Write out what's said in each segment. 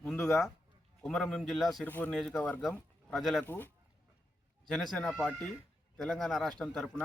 ముందుగా కుమరంభీం జిల్లా సిరిపూర్ నియోజకవర్గం ప్రజలకు జనసేన పార్టీ తెలంగాణ రాష్ట్రం తరపున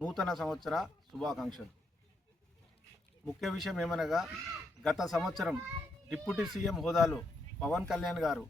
నూతన సంవత్సర శుభాకాంక్షలు. ముఖ్య విషయం ఏమనగా గత సంవత్సరం డిప్యూటీ సీఎం హోదాలో పవన్ కళ్యాణ్ గారు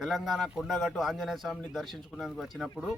తెలంగాణ కొండగట్టు ఆంజనేయ స్వామిని దర్శించుకునేందుకు వచ్చినప్పుడు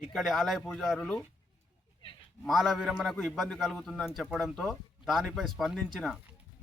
ఇక్కడి ఆలయ పూజారులు మాల విరమణకు ఇబ్బంది కలుగుతుందని చెప్పడంతో దానిపై స్పందించిన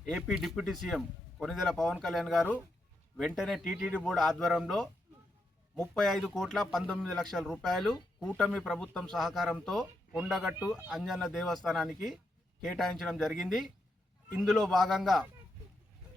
AP deputy CM Konidela Pawan Kalyan garu వెంటనే టీటీడీ బోర్డు ఆధ్వర్యంలో ముప్పై ఐదు కోట్ల పంతొమ్మిది లక్షల రూపాయలు కూటమి ప్రభుత్వం సహకారంతో కొండగట్టు అంజన్న దేవస్థానానికి కేటాయించడం జరిగింది. ఇందులో భాగంగా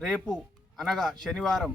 రేపు అనగా శనివారం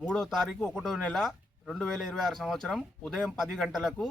మూడో తారీఖు ఒకటో నెల రెండు వేల ఇరవై ఆరు సంవత్సరం ఉదయం పది గంటలకు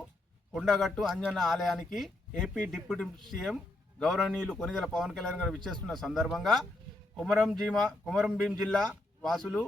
కొండగట్టు అంజన్న ఆలయానికి ఏపీ డిప్యూటీ సీఎం గౌరవనీయులు కొనిదెల పవన్ కళ్యాణ్ గారు విచ్చేస్తున్న సందర్భంగా కుమరం జీమ కుమరం భీం జిల్లా వాసులు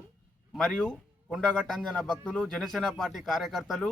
మరియు కొండగట్టు భక్తులు జనసేన పార్టీ కార్యకర్తలు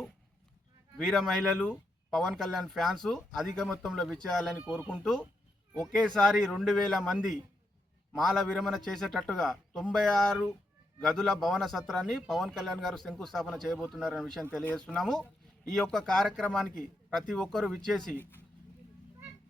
వీర మహిళలు పవన్ కళ్యాణ్ ఫ్యాన్స్ అధిక మొత్తంలో విచ్చేయాలని కోరుకుంటూ ఒకేసారి రెండు వేల మంది మాల విరమణ చేసేటట్టుగా తొంభై ఆరు గదుల భవన సత్రాన్ని పవన్ కళ్యాణ్ గారు శంకుస్థాపన చేయబోతున్నారనే విషయం తెలియజేస్తున్నాము. ఈ యొక్క కార్యక్రమానికి ప్రతి ఒక్కరూ విచ్చేసి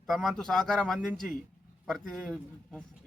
తమంతు సహకారం అందించి ప్రతి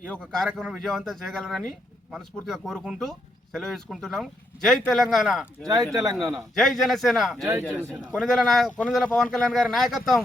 ఈ యొక్క కార్యక్రమం విజయవంతం చేయగలరని మనస్ఫూర్తిగా కోరుకుంటూ సెలవు తీసుకుంటున్నాం. జై తెలంగాణ. జై తెలంగాణ. జై జనసేన. జై జనసేన. కొనిదెల కొనిదెల పవన్ కళ్యాణ్ గారి నాయకత్వం.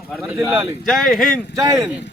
జై హింద్. జై హింద్.